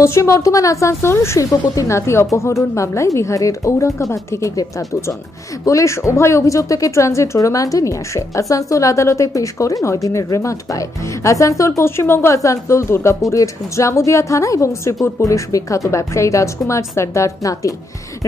পশ্চিম বর্ধমান, আসানসোল শিল্পপতির নাতি অপহরণ মামলায় বিহারের ঔরঙ্গাবাদ থেকে গ্রেপ্তার দুজন। পুলিশ উভয় অভিযুক্তকে ট্রানজিট রিমান্ডে নিয়ে আসে। আসানসোল আদালতে পেশ করে নয় দিনের রিমান্ড পায়। আসানসোল, পশ্চিমবঙ্গ, আসানসোল, দুর্গাপুরের জামুদিয়া থানা এবং শ্রীপুর পুলিশ বিখ্যাত ব্যবসায়ী রাজকুমার সর্দার নাতি।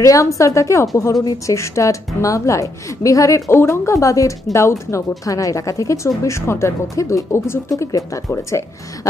রেয়াম সর্দাকে অপহরণের চেষ্টার মামলায় বিহারের ঔরঙ্গাবাদের দাউদনগর থানা এলাকা থেকে চব্বিশ ঘণ্টার মধ্যে দুই অভিযুক্তকে গ্রেপ্তার করেছে।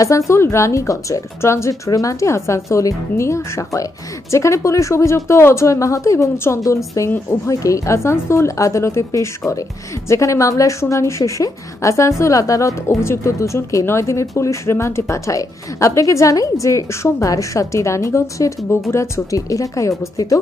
আসানসোল রানীগঞ্জের ট্রানজিট রিমান্ডে আসানসোলে নিয়ে আসা হয়, যেখানে পুলিশ অভিযুক্ত অজয় মাহাতো এবং চন্দন সিং উভয়কেই আসানসোল আদালতে পেশ করে, যেখানে মামলার শুনানি শেষে আসানসোল আদালত অভিযুক্ত দুজনকে নয় দিনের পুলিশ রিমান্ডে পাঠায়। আপনাকে জানাই যে সোমবার সাতটি রানীগঞ্জের বগুড়া চটি এলাকায় অবস্থিত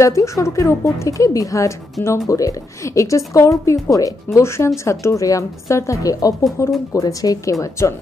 জাতীয় সড়কের ওপর থেকে বিহার নম্বরের। একটি স্করপিও করে বসিয়ান ছাত্র রেয়াম সারদাকে অপহরণ করেছে কেউ একজন।